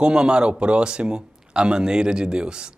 Como amar ao próximo à maneira de Deus.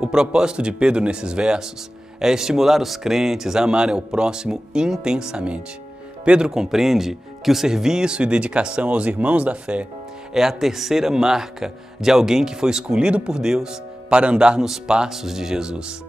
O propósito de Pedro nesses versos é estimular os crentes a amarem ao próximo intensamente. Pedro compreende que o serviço e dedicação aos irmãos da fé é a terceira marca de alguém que foi escolhido por Deus para andar nos passos de Jesus.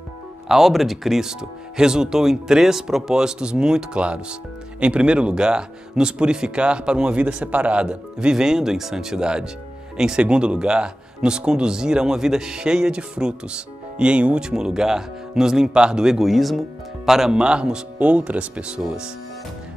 A obra de Cristo resultou em três propósitos muito claros. Em primeiro lugar, nos purificar para uma vida separada, vivendo em santidade. Em segundo lugar, nos conduzir a uma vida cheia de frutos. E em último lugar, nos limpar do egoísmo para amarmos outras pessoas.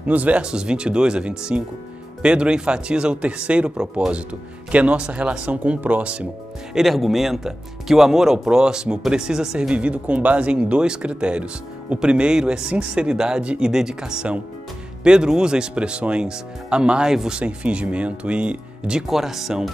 Nos versos 22 a 25, Pedro enfatiza o terceiro propósito, que é nossa relação com o próximo. Ele argumenta que o amor ao próximo precisa ser vivido com base em dois critérios. O primeiro é sinceridade e dedicação. Pedro usa expressões amai-vos sem fingimento e de coração.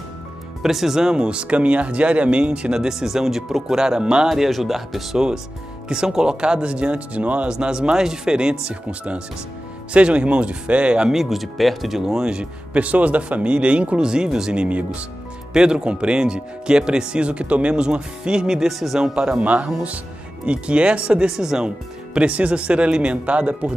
Precisamos caminhar diariamente na decisão de procurar amar e ajudar pessoas que são colocadas diante de nós nas mais diferentes circunstâncias. Sejam irmãos de fé, amigos de perto e de longe, pessoas da família, inclusive os inimigos. Pedro compreende que é preciso que tomemos uma firme decisão para amarmos e que essa decisão precisa ser alimentada por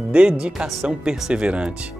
dedicação perseverante.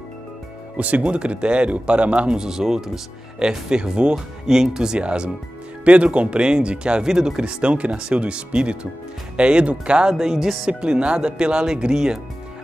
O segundo critério para amarmos os outros é fervor e entusiasmo. Pedro compreende que a vida do cristão que nasceu do Espírito é educada e disciplinada pela alegria,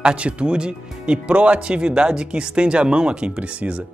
atitude e proatividade que estende a mão a quem precisa.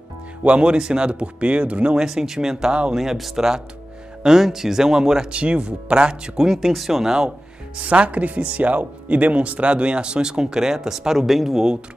O amor ensinado por Pedro não é sentimental nem abstrato. Antes, é um amor ativo, prático, intencional, sacrificial e demonstrado em ações concretas para o bem do outro.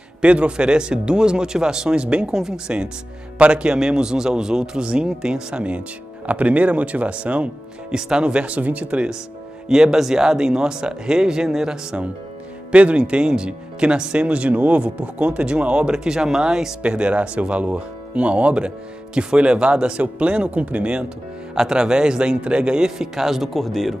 Pedro oferece duas motivações bem convincentes para que amemos uns aos outros intensamente. A primeira motivação está no verso 23 e é baseada em nossa regeneração. Pedro entende que nascemos de novo por conta de uma obra que jamais perderá seu valor. Uma obra que foi levada a seu pleno cumprimento através da entrega eficaz do Cordeiro,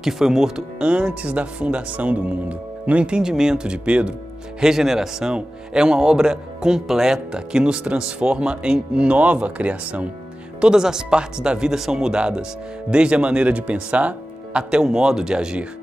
que foi morto antes da fundação do mundo. No entendimento de Pedro, regeneração é uma obra completa que nos transforma em nova criação. Todas as partes da vida são mudadas, desde a maneira de pensar até o modo de agir.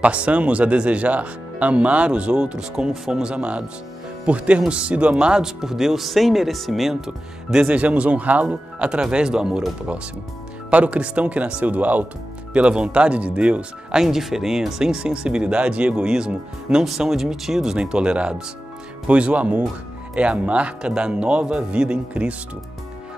Passamos a desejar amar os outros como fomos amados. Por termos sido amados por Deus sem merecimento, desejamos honrá-lo através do amor ao próximo. Para o cristão que nasceu do alto, pela vontade de Deus, a indiferença, insensibilidade e egoísmo não são admitidos nem tolerados, pois o amor é a marca da nova vida em Cristo.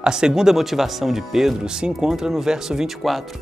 A segunda motivação de Pedro se encontra no verso 24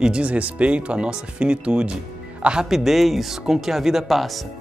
e diz respeito à nossa finitude, a rapidez com que a vida passa.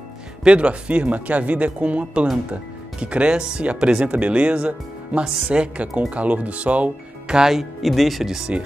Pedro afirma que a vida é como uma planta que cresce, apresenta beleza, mas seca com o calor do sol, cai e deixa de ser.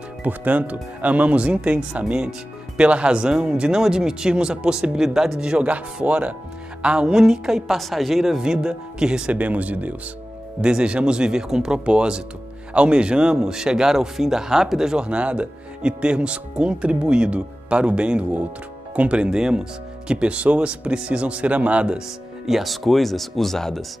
Portanto, amamos intensamente pela razão de não admitirmos a possibilidade de jogar fora a única e passageira vida que recebemos de Deus. Desejamos viver com propósito, almejamos chegar ao fim da rápida jornada e termos contribuído para o bem do outro compreendemos que pessoas precisam ser amadas e as coisas usadas.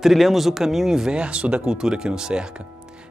Trilhamos o caminho inverso da cultura que nos cerca,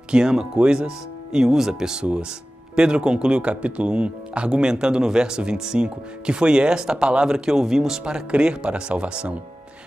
que ama coisas e usa pessoas. Pedro conclui o capítulo 1 argumentando no verso 25 que foi esta a palavra que ouvimos para crer para a salvação.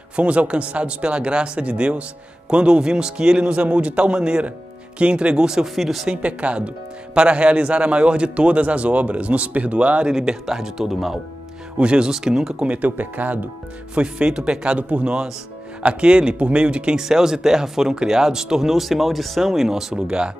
Fomos alcançados pela graça de Deus quando ouvimos que Ele nos amou de tal maneira que entregou seu Filho sem pecado para realizar a maior de todas as obras, nos perdoar e libertar de todo mal. O Jesus que nunca cometeu pecado foi feito pecado por nós. Aquele por meio de quem céus e terra foram criados tornou-se maldição em nosso lugar.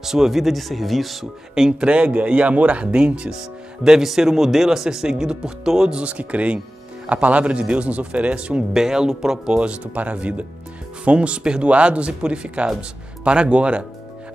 Sua vida de serviço, entrega e amor ardentes deve ser o modelo a ser seguido por todos os que creem. A palavra de Deus nos oferece um belo propósito para a vida. Fomos perdoados e purificados para agora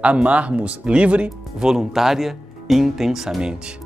amarmos livre, voluntária e intensamente.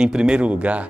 Em primeiro lugar,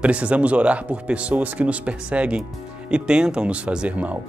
precisamos orar por pessoas que nos perseguem e tentam nos fazer mal.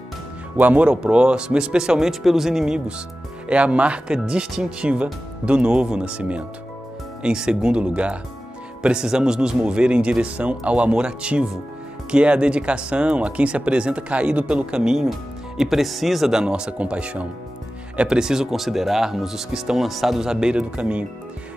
O amor ao próximo, especialmente pelos inimigos, é a marca distintiva do novo nascimento. Em segundo lugar, precisamos nos mover em direção ao amor ativo, que é a dedicação a quem se apresenta caído pelo caminho e precisa da nossa compaixão. É preciso considerarmos os que estão lançados à beira do caminho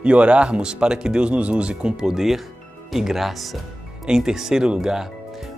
e orarmos para que Deus nos use com poder e graça. Em terceiro lugar,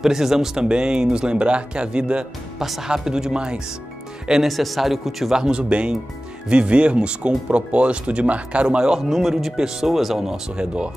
precisamos também nos lembrar que a vida passa rápido demais. É necessário cultivarmos o bem, vivermos com o propósito de marcar o maior número de pessoas ao nosso redor.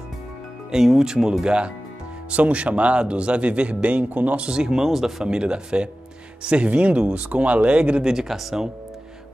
Em último lugar, somos chamados a viver bem com nossos irmãos da família da fé, servindo-os com alegre dedicação,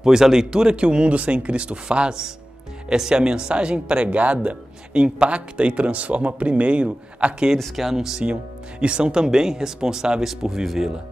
pois a leitura que o mundo sem Cristo faz é se a mensagem pregada impacta e transforma primeiro aqueles que a anunciam e são também responsáveis por vivê-la.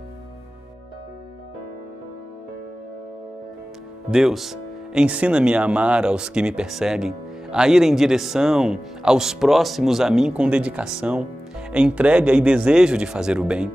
Deus, ensina-me a amar aos que me perseguem, a ir em direção aos próximos a mim com dedicação, entrega e desejo de fazer o bem.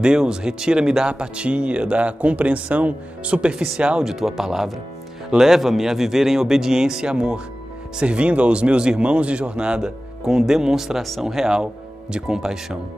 Deus, retira-me da apatia, da compreensão superficial de tua palavra. Leva-me a viver em obediência e amor, servindo aos meus irmãos de jornada com demonstração real de compaixão.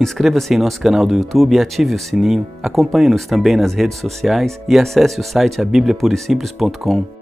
Inscreva-se em nosso canal do YouTube e ative o sininho. Acompanhe-nos também nas redes sociais e acesse o site abibliapurisimples.com.